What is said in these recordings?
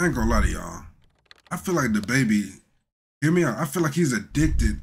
I ain't gonna lie to y'all. I feel like DaBaby, hear me out. I feel like he's addicted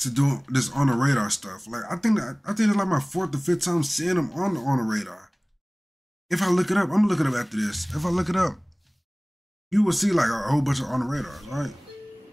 to doing this on the radar stuff. Like I think that I think it's like my fourth or fifth time seeing him on the on the radar. If I look it up, I'm gonna look it up after this. If I look it up, you will see like a whole bunch of on the radars, right?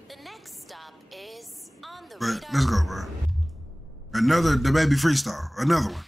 The next stop is on the But radar. let's go, bro. Another DaBaby freestyle. Another one.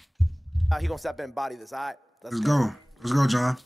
Uh, he gonna step in and body this, all right? Let's go. Let's go, John.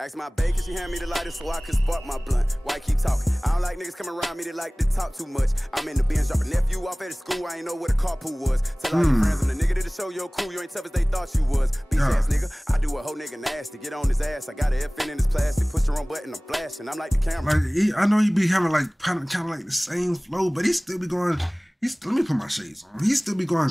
Ask my baker, she hand me the lighter so I can spark my blunt? Why keep talking? I don't like niggas coming around me, they like to talk too much. I'm in the Benz dropping nephew off at the school, I ain't know what a carpool was. Tell all your hmm. friends I'm the nigga that'll show your crew, you ain't tough as they thought you was. Bitch Yeah. ass nigga, I do a whole nigga nasty, get on his ass. I got a FN in his plastic, push the wrong button, I'm flashing. I'm like the camera. Like he, I know he be having like kind of kind of like the same flow, but he still be going. He's let me put my shades on. He still be going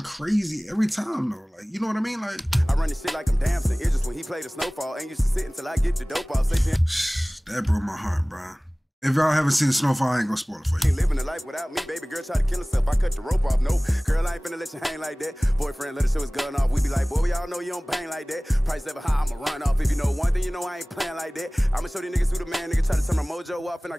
crazy every time though. Like you know what I mean? Like I run this shit like I'm Damson. It's just when he played the snowfall, ain't used to sit until I get the dope off. That broke my heart, bro. If y'all haven't seen Snowfall, I ain't gonna spoil it for you. Ain't living a life without me, baby girl try to kill herself. I cut the rope off. No, girl, I ain't finna let you hang like that. Boyfriend let us show his gun off. We be like, boy, we all know you don't bang like that. Price ever high, I'ma run off. If you know one thing, you know I ain't playing like that. I'ma show these niggas who the man. Nigga try to turn my mojo off and I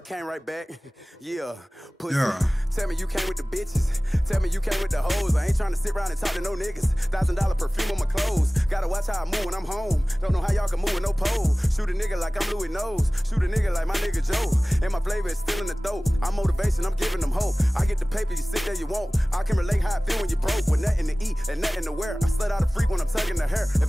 came right back. yeah, pussy. Yeah. Tell me you came with the bitches. Tell me you came with the hoes. I ain't trying to sit around and talk to no niggas. Thousand dollar perfume on my clothes. Gotta watch how I move when I'm home. Don't know how y'all can move with no pole. Shoot a nigga like I'm Louis Nose. Shoot a nigga like my nigga Joe. And my flavor is still in the throat. I'm motivation, I'm giving them hope. I get the paper, you sit there, you won't. I can relate how I feel when you broke with nothing to eat and nothing to wear. I slut out a freak when I'm tugging the hair. If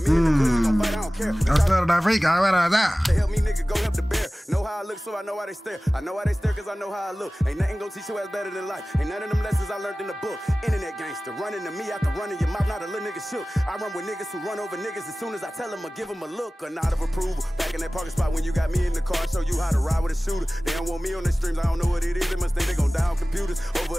me and the hmm. pussy gon' fight, I don't care. I started that freak. I read that. To help me, nigga, go help the bear. Know how I look, so I know how they stare. I know how they stare, cause I know how I look. Ain't nothing gonna teach you ass better than life. Ain't none of them lessons I learned in the book. Internet gangster, running to me, I can run in your mouth, not a little nigga shook. I run with niggas who run over niggas as soon as I tell them I give them a look, a nod of approval. Back in that parking spot when you got me in the car, show you how to ride with a shooter. They don't want me on the streams, I don't know what it is. They must think they gon' die on computers. Over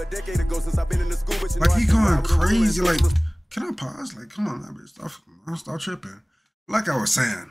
a decade ago since I've been in the school, but you know Like I he going ride with a ruler crazy. Like, can I pause? Like, come on, now, bitch. Stop, stop tripping. Like I was saying,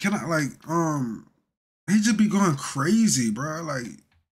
can I like um? He just be going crazy, bro. Like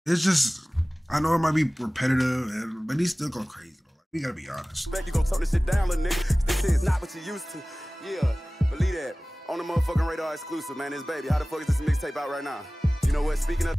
it's just. I know it might be repetitive, and, but he still go crazy. Though. Like, we gotta be honest. Expect you gon' tone this shit down, little nigga. This is not what you used to. Yeah, believe that. On the motherfucking radar exclusive, man. This baby. How the fuck is this mixtape out right now? You know what? Speaking of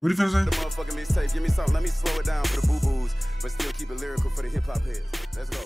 What you finna the say? motherfucking mixtape, give me something. Let me slow it down for the boo boos, but still keep it lyrical for the hip hop heads. Let's go.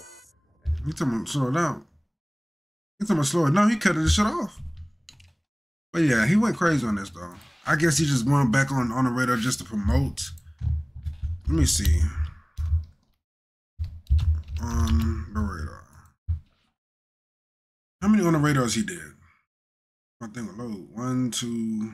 You talking about slow it down? You talking about slow it down? He cut this shit off. But yeah, he went crazy on this though. I guess he just went back on on the radar just to promote. Let me see. On the radar. How many on the radars he did? I think will load. One, two.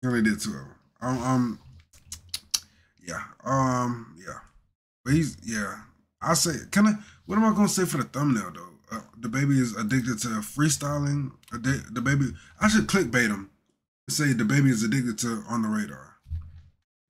He only did two of them. Um, um yeah. Um, yeah. But he's yeah. I say, can I? What am I gonna say for the thumbnail though? Uh, DaBaby is addicted to freestyling. DaBaby. I should clickbait him and say DaBaby is addicted to on the radar.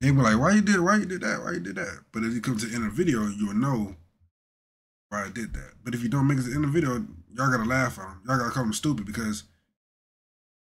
They be like, why you did? Why you did that? Why you did that? But if you come to the end of the video, you will know why I did that. But if you don't make it to the end of the video, y'all gotta laugh at him. Y'all gotta call him stupid because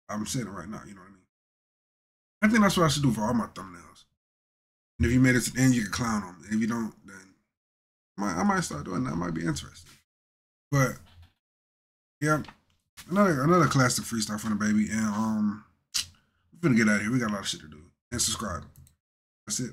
I'm saying it right now. You know what I mean? I think that's what I should do for all my thumbnails. And if you made it to the end, you can clown them. And if you don't, then I might start doing that. Might be interesting. But yeah, another another classic freestyle from DaBaby. And um, we're gonna get out of here. We got a lot of shit to do. And subscribe. That's it.